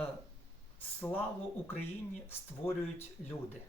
Е, Славу Україні створюють люди.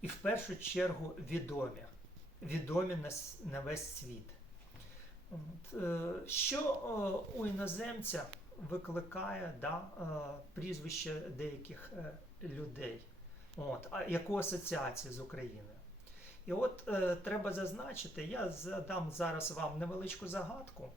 І в першу чергу відомі. Відомі на, весь світ. Е, Що е, у іноземця викликає да, прізвище деяких людей? От, яку асоціацію з Україною? І от треба зазначити, я задам зараз вам невеличку загадку.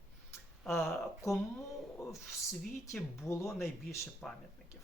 Кому в світі було найбільше пам'ятників?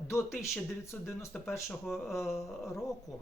До 1991 е, року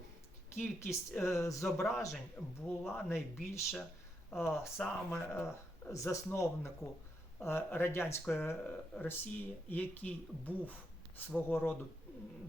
кількість е, зображень була найбільша саме е, засновнику радянської Росії, який був свого роду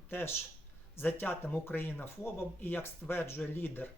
теж затятим українофобом, і як стверджує лідер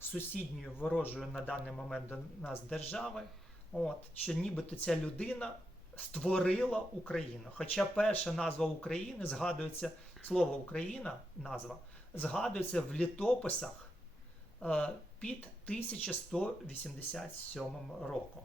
сусідньої ворожої на даний момент до нас держави, от, що нібито ця людина створила Україну. Хоча перша назва України згадується, слово Україна, назва, згадується в літописах е, під 1187 роком.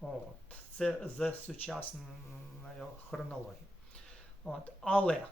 От, це за сучасною хронологією. От, але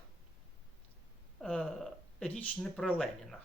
е, річ не про Леніна,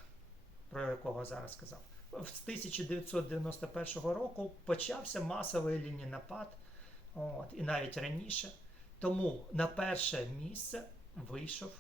про якого зараз сказав. З 1991 року почався масовий лінінапад, от, і навіть раніше. Тому на перше місце вийшов,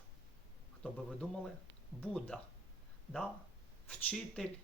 хто би ви думали, Будда, да? вчитель,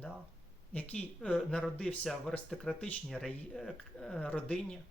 да? який е, народився в аристократичній раї- е, е, родині,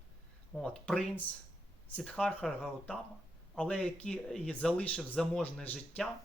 от, принц Сідхарха Гаутама, але який залишив заможне життя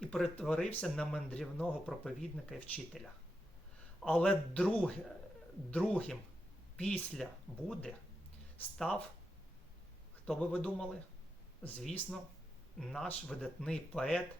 і перетворився на мандрівного проповідника і вчителя. Але друг, другим після Будди став, хто би ви думали? Звісно, наш видатний поет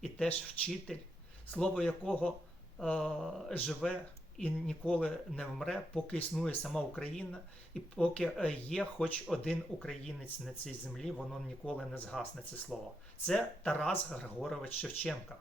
і теж вчитель, слово якого е, живе і ніколи не вмре, поки існує сама Україна, і поки е, є хоч один українець на цій землі, воно ніколи не згасне це слово. Це Тарас Григорович Шевченка.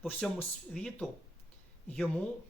По всьому світу йому,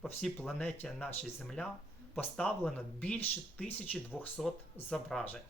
по всій планеті наша Земля, поставлено більше 1200 зображень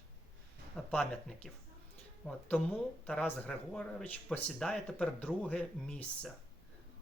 е, пам'ятників. Тому Тарас Григорович посідає тепер друге місце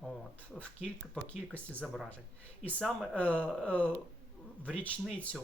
от, в кілька, по кількості зображень. І саме е, е, в річницю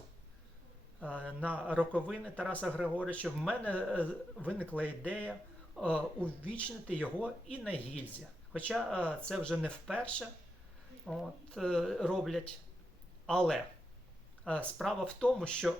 е, на роковини Тараса Григоровича в мене е, виникла ідея е, увічнити його і на гільзі. Хоча е, це вже не вперше от, е, роблять. Але е, справа в тому, що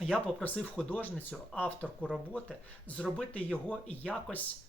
я попросив художницю, авторку роботи, зробити його якось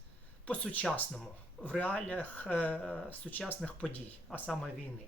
по-сучасному, в реаліях е, сучасних подій, а саме війни.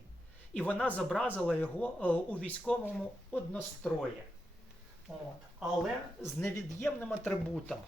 І вона зобразила його е, у військовому однострої. От. Але з невід'ємним атрибутом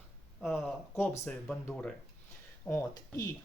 е, кобзою бандури. От. І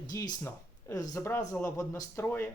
дійсно зобразила в однострої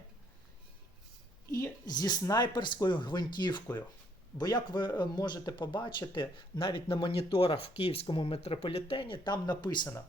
і зі снайперською гвинтівкою. Бо, як ви можете побачити, навіть на моніторах в київському метрополітені там написано: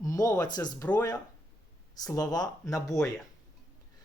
мова це зброя, слова набої.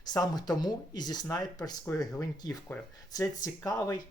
Саме тому і зі снайперською гвинтівкою. Це цікавий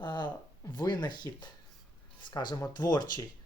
е, винахід, скажімо, творчий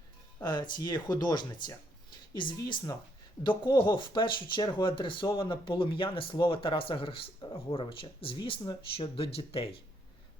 е, цієї художниці. І звісно, до кого в першу чергу адресовано полум'яне слово Тараса Григоровича? Звісно, що до дітей.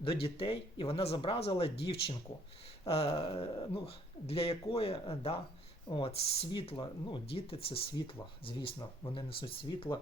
До дітей, і вона зобразила дівчинку, е, ну, для якої е, да, от, світло, ну, діти це світло, звісно, вони несуть світло.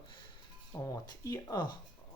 От. І а,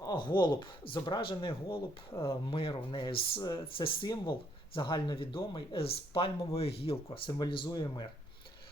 голуб, зображений голуб е, миру в неї. З- Це символ загальновідомий е, з пальмовою гілкою, символізує мир.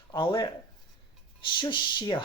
Але що ще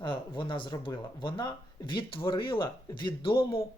е, вона зробила? Вона відтворила відому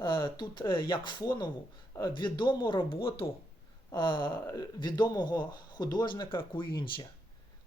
е, тут е, як фонову е, відому роботу е, відомого художника Куінджі.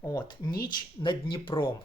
От, Ніч над Дніпром.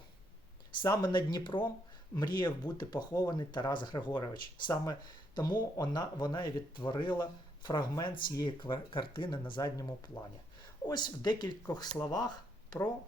Саме над Дніпром мріяв бути похований Тарас Григорович. Саме тому вона, вона і відтворила фрагмент цієї картини на задньому плані. Ось в декількох словах про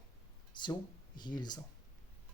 цю гільзу.